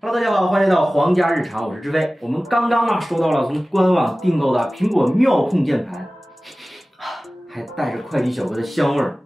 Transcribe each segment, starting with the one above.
Hello，大家好，欢迎来到皇家日常，我是志飞。我们刚刚啊收到了从官网订购的苹果妙控键盘，还带着快递小哥的香味儿。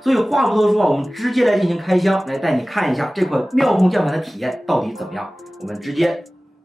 所以话不多说啊，我们直接来进行开箱，来带你看一下这款妙控键盘的体验到底怎么样。我们直接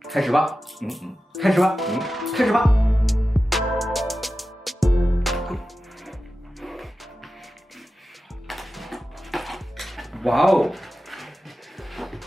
开始吧，嗯嗯，开始吧，嗯，开始吧。哇哦！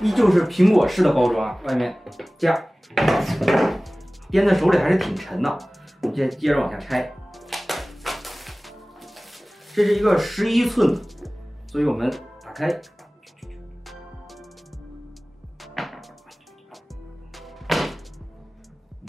依旧是苹果式的包装，外面夹，掂在手里还是挺沉的。我们接接着往下拆，这是一个十一寸的，所以我们打开，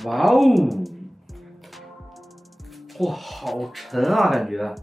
哇哦，哇，好沉啊，感觉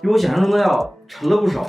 比我想象中的要沉了不少。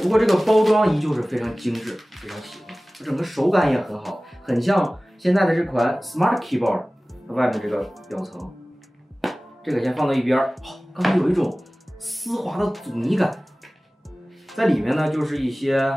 不过这个包装依旧是非常精致，非常喜欢。整个手感也很好，很像现在的这款 Smart Keyboard 它外面这个表层。这个先放到一边儿。刚才有一种丝滑的阻尼感，在里面呢就是一些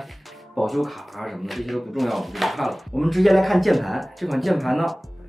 保修卡啊什么的，这些都不重要，我们就不看了。我们直接来看键盘。这款键盘呢，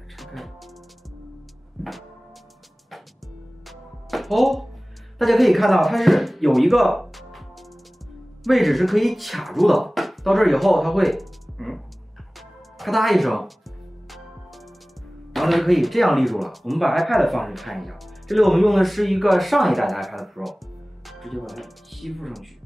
拆开。哦，大家可以看到它是有一个。位置是可以卡住的，到这儿以后它会，嗯，咔嗒一声，然后它就可以这样立住了。我们把 iPad 放上去看一下，这里我们用的是一个上一代的 iPad Pro，直接把它吸附上去。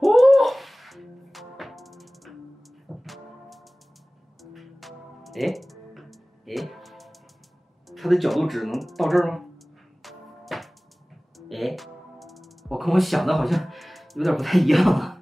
哦，哎，哎，它的角度只能到这儿吗？哎，我跟我想的好像有点不太一样了！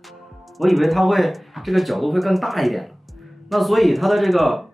我以为它会这个角度会更大一点，那所以它的这个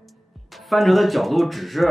翻折的角度只是，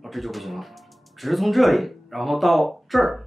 哦这就不行了，只是从这里然后到这儿，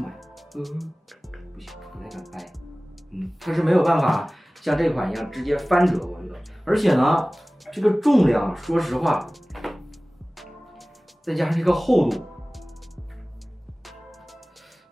妈呀，嗯，不行，不太敢掰，嗯，它是没有办法像这款一样直接翻折过去的，而且呢，这个重量，说实话，再加上这个厚度。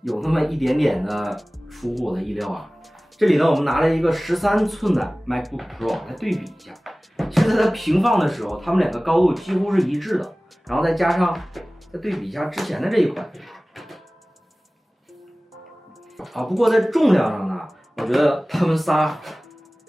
有那么一点点的出乎我的意料啊！这里呢，我们拿了一个十三寸的 MacBook Pro 来对比一下。其实在它平放的时候，它们两个高度几乎是一致的。然后再加上再对比一下之前的这一款，啊，不过在重量上呢，我觉得它们仨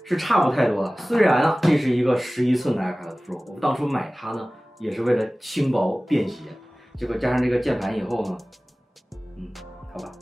是差不太多的。虽然啊，这是一个十一寸的 iPad Pro，我们当初买它呢也是为了轻薄便携，结果加上这个键盘以后呢，嗯。好吧，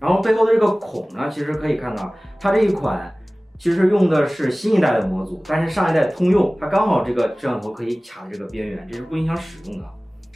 然后背后的这个孔呢，其实可以看到，它这一款其实用的是新一代的模组，但是上一代通用，它刚好这个摄像头可以卡在这个边缘，这是不影响使用的。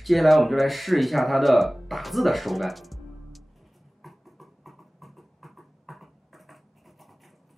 接下来我们就来试一下它的打字的手感，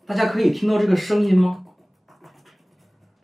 大家可以听到这个声音吗？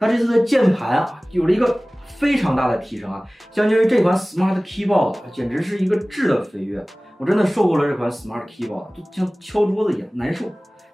它这次的键盘啊，有了一个非常大的提升啊，相较于这款 Smart Keyboard，简直是一个质的飞跃。我真的受够了这款 Smart Keyboard，就像敲桌子一样难受。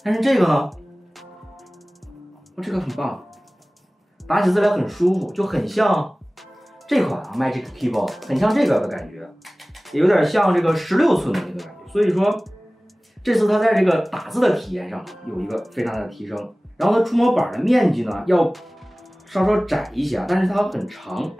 但是这个呢，我这个很棒，打起字来很舒服，就很像这款啊 Magic Keyboard，很像这个的感觉，也有点像这个十六寸的那个感觉。所以说，这次它在这个打字的体验上有一个非常大的提升。然后它触摸板的面积呢要稍稍窄一些啊，但是它很长。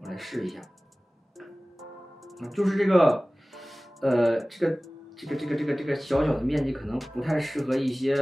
我来试一下，就是这个。呃，这个这个这个这个这个小小的面积可能不太适合一些，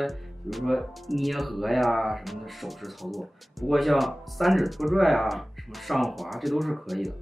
比如说捏合呀什么的手势操作。不过像三指拖拽啊，什么上滑，这都是可以的。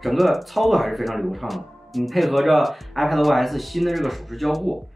整个操作还是非常流畅的。你配合着 iPadOS 新的这个手势交互，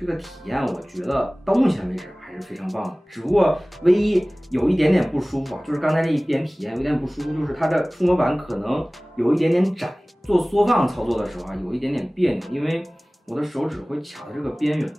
这个体验我觉得到目前为止还是非常棒的。只不过唯一有一点点不舒服，就是刚才这一点体验有点不舒服，就是它的触摸板可能有一点点窄。做缩放操作的时候啊，有一点点别扭，因为我的手指会卡在这个边缘。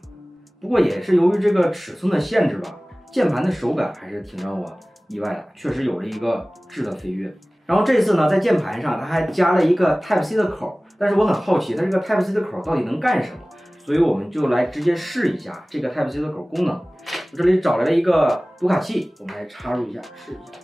不过也是由于这个尺寸的限制吧，键盘的手感还是挺让我意外的，确实有了一个质的飞跃。然后这次呢，在键盘上它还加了一个 Type C 的口，但是我很好奇它这个 Type C 的口到底能干什么，所以我们就来直接试一下这个 Type C 的口功能。我这里找来了一个读卡器，我们来插入一下试一下。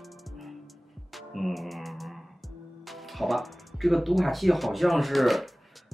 嗯，好吧。这个读卡器好像是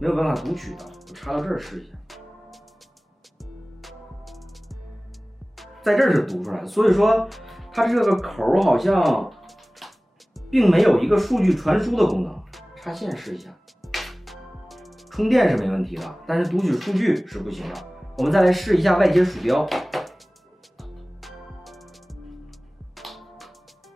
没有办法读取的，我插到这儿试一下。在这儿是读出来的，所以说它这个口好像并没有一个数据传输的功能。插线试一下，充电是没问题的，但是读取数据是不行的。我们再来试一下外接鼠标。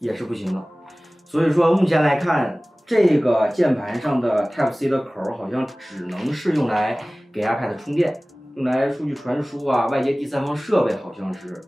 也是不行的，所以说目前来看，这个键盘上的 Type C 的口好像只能是用来给 iPad 充电，用来数据传输啊，外接第三方设备好像是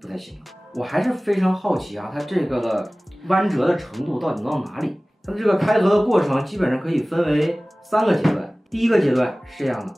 不太行。我还是非常好奇啊，它这个的弯折的程度到底能到哪里？它这个开合的过程基本上可以分为三个阶段，第一个阶段是这样的，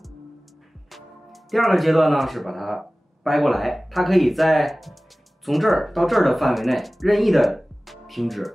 第二个阶段呢是把它掰过来，它可以在从这儿到这儿的范围内任意的。停止，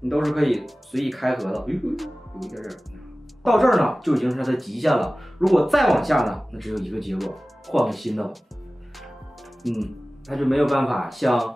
你都是可以随意开合的。有一点点，到这儿呢就已经是它的极限了。如果再往下呢，那只有一个结果，换个新的。嗯，它就没有办法像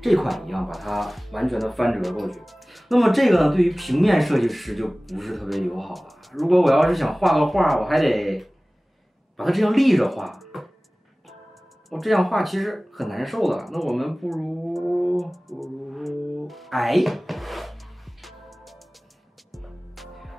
这款一样把它完全的翻折过去。那么这个呢，对于平面设计师就不是特别友好了。如果我要是想画个画，我还得把它这样立着画。我这样画其实很难受的，那我们不如不如哎，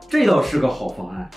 这倒是个好方案。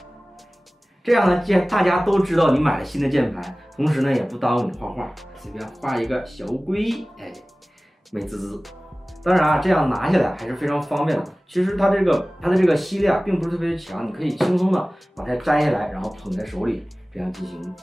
这样呢，见大家都知道你买了新的键盘，同时呢也不耽误你画画，随便画一个小乌龟，哎，美滋滋。当然啊，这样拿下来还是非常方便的。其实它这个它的这个吸力啊，并不是特别强，你可以轻松的把它摘下来，然后捧在手里，这样进行。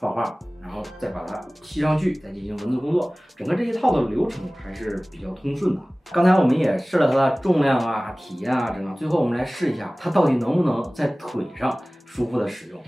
画画，然后再把它吸上去，再进行文字工作，整个这一套的流程还是比较通顺的。刚才我们也试了它的重量啊、体验啊，整个最后我们来试一下，它到底能不能在腿上舒服的使用。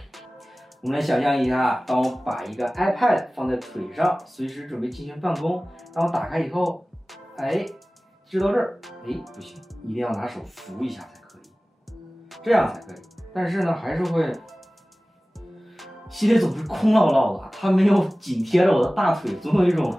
我们来想象一下，当我把一个 iPad 放在腿上，随时准备进行办公，当我打开以后，哎，支到这儿，哎，不行，一定要拿手扶一下才可以，这样才可以。但是呢，还是会。心里总是空落落的，它没有紧贴着我的大腿，总有一种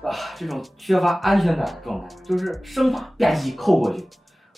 啊这种缺乏安全感的状态，就是生怕吧唧扣过去。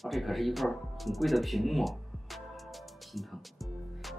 啊，这可是一块很贵的屏幕，心疼。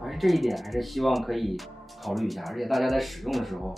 还是这一点，还是希望可以考虑一下，而且大家在使用的时候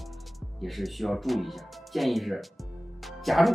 也是需要注意一下。建议是夹住，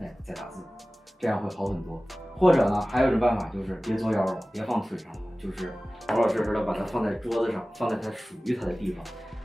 哎，再打字，这样会好很多。或者呢，还有一种办法就是别作妖了，别放腿上了。就是老老实实的把它放在桌子上，放在它属于它的地方，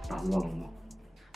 打字办公嘛。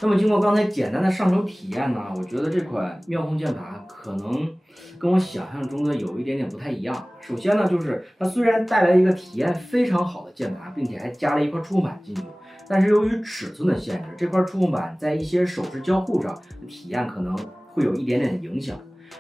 那么经过刚才简单的上手体验呢，我觉得这款妙控键盘可能跟我想象中的有一点点不太一样。首先呢，就是它虽然带来一个体验非常好的键盘，并且还加了一块触控板进去，但是由于尺寸的限制，这块触控板在一些手势交互上体验可能会有一点点影响。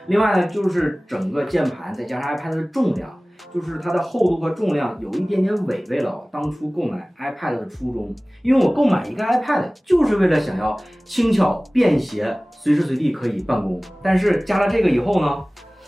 另外呢，就是整个键盘再加上 iPad 的重量。就是它的厚度和重量有一点点违背了我当初购买 iPad 的初衷，因为我购买一个 iPad 就是为了想要轻巧便携，随时随地可以办公。但是加了这个以后呢，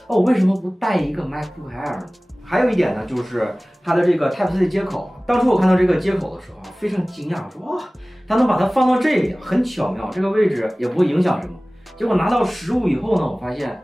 哦，我为什么不带一个 MacBook Air 呢？还有一点呢，就是它的这个 Type C 接口。当初我看到这个接口的时候啊，非常惊讶，我说哇，它能把它放到这里，很巧妙，这个位置也不会影响什么。结果拿到实物以后呢，我发现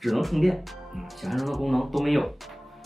只能充电，嗯，想象中的功能都没有。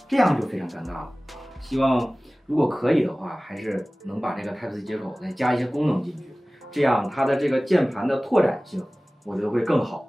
这样就非常尴尬了。希望如果可以的话，还是能把这个 Type C 接口再加一些功能进去，这样它的这个键盘的拓展性，我觉得会更好。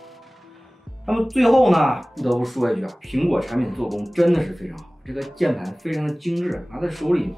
那么最后呢，不得不说一句啊，苹果产品做工真的是非常好，这个键盘非常的精致，拿在手里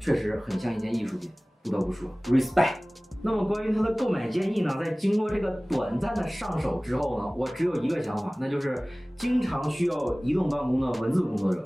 确实很像一件艺术品，不得不说 respect。那么关于它的购买建议呢，在经过这个短暂的上手之后呢，我只有一个想法，那就是经常需要移动办公的文字工作者，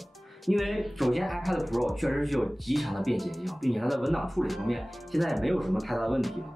因为首先 iPad Pro 确实具有极强的便携性，并且它在文档处理方面现在也没有什么太大的问题了。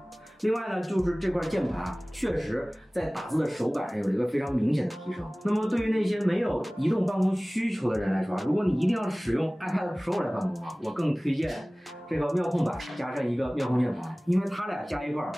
另外呢，就是这块键盘啊，确实在打字的手感上有一个非常明显的提升。那么对于那些没有移动办公需求的人来说，如果你一定要使用 iPad Pro 来办公啊，我更推荐这个妙控板加上一个妙控键盘，因为它俩加一块儿，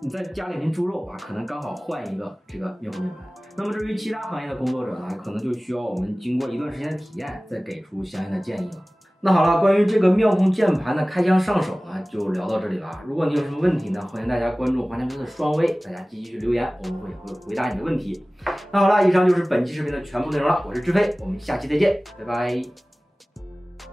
你再加两斤猪肉啊，可能刚好换一个这个妙控键盘。那么至于其他行业的工作者呢，可能就需要我们经过一段时间的体验，再给出相应的建议了。那好了，关于这个妙控键盘的开箱上手呢，就聊到这里了。如果你有什么问题呢，欢迎大家关注华强平的双微，大家积极去留言，我们会会回答你的问题。那好了，以上就是本期视频的全部内容了。我是志飞，我们下期再见，拜拜。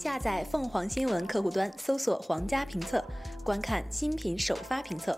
下载凤凰新闻客户端，搜索“皇家评测”，观看新品首发评测。